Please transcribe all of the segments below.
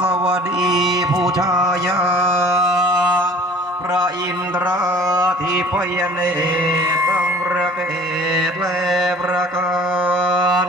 สวัสดีผู้ชายา พระอินทราที่พยเนตรตั้งระเกตและประการ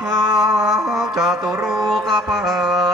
ท้าวจตุโรกปา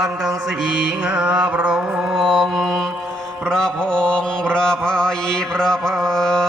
นทั้งสี่งาพระองค์พระพงษ์พระภัยพระภั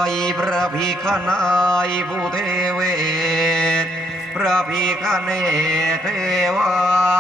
ยพระพิคณายผู้เทเว ระพิคเนเทวา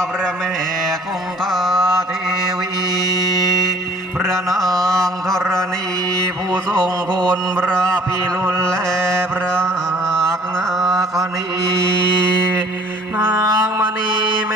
พระแม่คงคาเทวี พระนางธรณีผู้ทรงคุณพระพิรุณและพระนาคณีนางมณีเม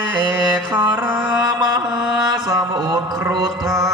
ฆารามหาสมุทรครุฑา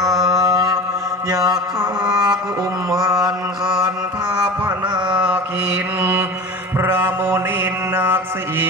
ยาคา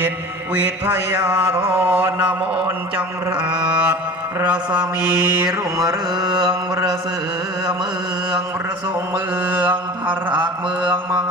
กศิษย์วิทยารนมนจำราดรัศมีรุ่งเรืองประเสือเมืองประทรงเมืองพระรักเมืองมา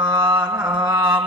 นาม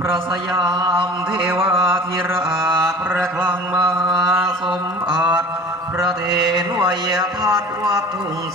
พระสยามเทวาธิราชพระคลังมหาสมบัติพระเทนวยทัตวัดทุ่งเ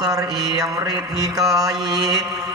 สรียมฤทธิกาย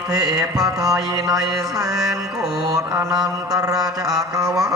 เทพไทยในแสนโกดอนันตราจักรวา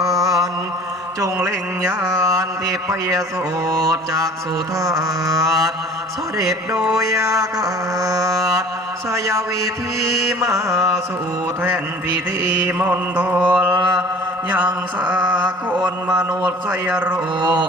ลจงเล่งยานที่ไปโสดจากสุธาตเด็จโดยอากาศสยวิธีมาสู่แทนพิธีมณฑลยังสากลมนุษย์สยโร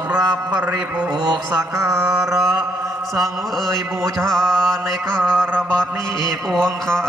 ครับบริโภคสักการะ สังเวยบูชาในการบัดนี้ปวงข้า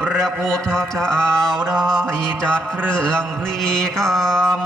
พระพุทธเจ้าได้จัดเครื่องพลีกรรม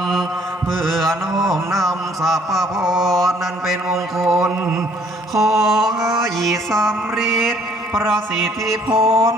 เพื่อน้อมนำสัพพพรนั้นเป็นมงคล ขอให้สำริดประสิทธิผล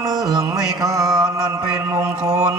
เนื่องในการนั้นเป็นมงคล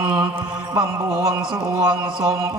บำบวงสวงสมโพ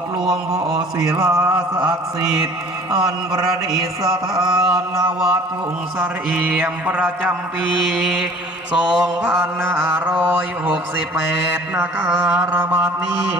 ธหลวงพ่อศิลาศักดิ์สิทธิ์ อันประดิษฐานณวัดทุ่งเสรียมประจำปี2568นาการบัดนี้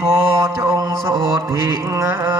ขอจงโสถิงเอิ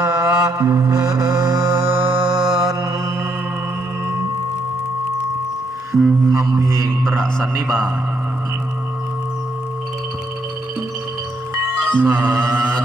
นทำเพลงประสันนิบาต สา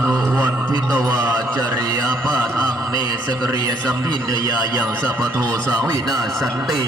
ธุวันทิตวาจริยาปาทังเมสกเรียสัมพินทยายังสัพโทสาวินาสันติ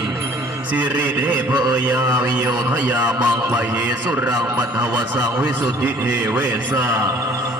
สิริเดพเอยาวิโยทยามังปะเหสุรังปัทวสังวิสุทธิเทเวสา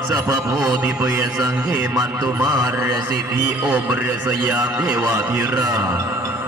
สัพโพธิปยสังเขมันตุมารสิทธิโอมเรสยามเทวาธิรา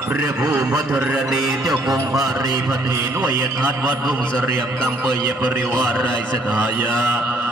พระผู้พัทรณีเจ้าคงพารีพันเทนวยทัดวัดรุ่งเสรียมตำเปยปริวารายสัตปริพุนชันโตสวายา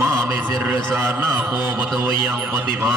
มาเมสิรสานาโคปตวยังปฏิภา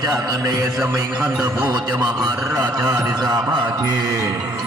เรโกสกสัมปติสัพตาปริมาติสัมปตระโทจมหาราชาดิสาภากี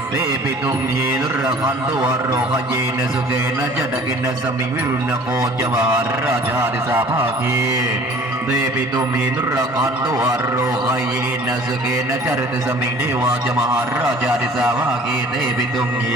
เตปิตุมเหอานุรกันตัวเรหเยนสุเกนจามิงคันตโพจมหาราชาดิสาภากีเตปิตุมเหนุรกันตัวโรหเยนสุเกนจัดกินสมิงวิรุณโคจมหาราชาดิสาภากีเตปิตุมเหนุรกันตัวโรหเยนสุเกนจัดสมิงเทวาจมหาราชาดิสาภากีเตปิตุมเห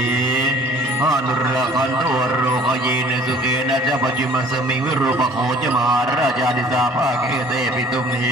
อานุรกันตัวโรคเยนสุเกนจะปัจจิมสมิงวิรูปโคจมหาราชาดิสาภาเกเตปิตุมเห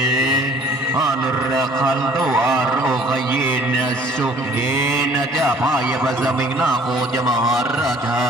อันุรกันตัวโรคเยนสุเกนจะพายพระสมิงนาโคจมหาราชา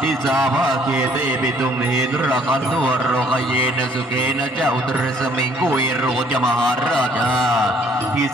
ทิสาภาเกเตปิตุมเหตุรกันตัวโรคเยนสุเกนจะอุตรสมิงกุยโรจมหาราชาทิ